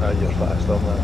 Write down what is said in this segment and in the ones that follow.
you're fast on that.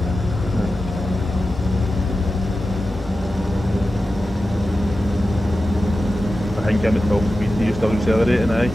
I think I'm at top speed, you're still accelerating, aye.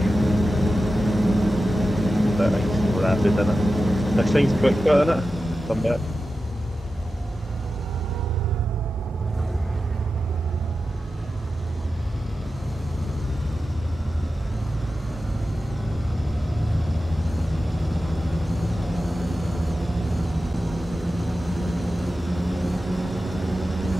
I it's more rapid, isn't it? Next thing's cut, innit? Come back.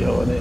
やわねえ